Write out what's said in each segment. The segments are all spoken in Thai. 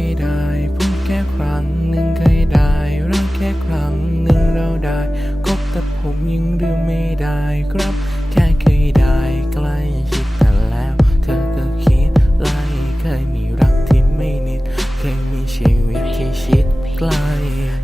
ยได้พูดแค่ครั้งหนึ่งเคยได้รักแค่ครั้งหนึ่งเราได้คบแต่ผมยังลืมไม่ได้ครับ แค่เคยได้ใกล้ชิดกันแล้ว เธอก็คิดไล่เคยมีรักที่ไม่นิด เคยมีชีวิตที่ชิดไกล้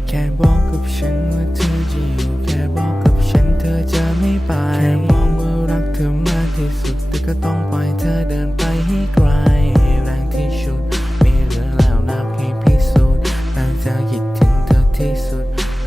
แค่บอกกับฉันว่าเธอจะอยู่แค่บอกกับฉันเธอจะไม่ไปแค่มองว่ารักเธอมากที่สุดแต่ก็ต้องปล่อยเธอเดินไปให้ไกล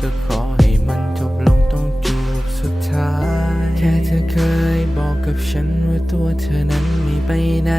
ก็ขอให้มันจบลงตรงจูบสุดท้าย แค่เธอเคยบอกกับฉันว่าตัวเธอนั้นไม่ไปไหน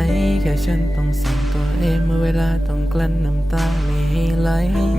แค่ฉันต้องสั่งตัวเองเมื่อเวลาต้องกลั้นน้ำตาไม่ให้ไหล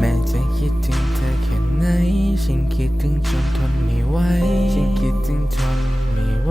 แม้จะคิดถึงเธอแค่ไหน ฉันคิดถึงจนทนไม่ไหว ฉันคิดถึงทนไม่ไหว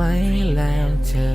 แล้วเธอ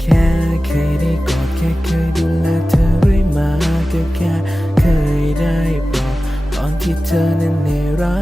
แค่เคยได้กอดแค่เคยดู ที่เธอนั้นเหนื่อยรั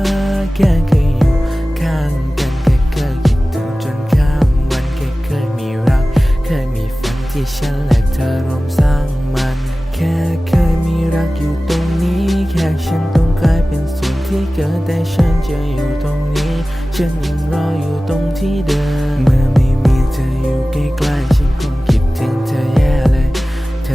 กแค่เคยอยู่ข้างกันแค่เคยคิดถึงจนข้ามวันแค่เคยมีรัก เคยมีฝันที่ฉันและเธอร่วมสร้างมัน แค่เคยมีรักอยู่ตรงนี้ แค่ฉันต้องกลายเป็นส่วนที่เกิดแต่ฉันจะอยู่ตรงนี้ ฉันยังรออยู่ตรงที่เดิมเมื่อไม่มีเธออยู่ใกล้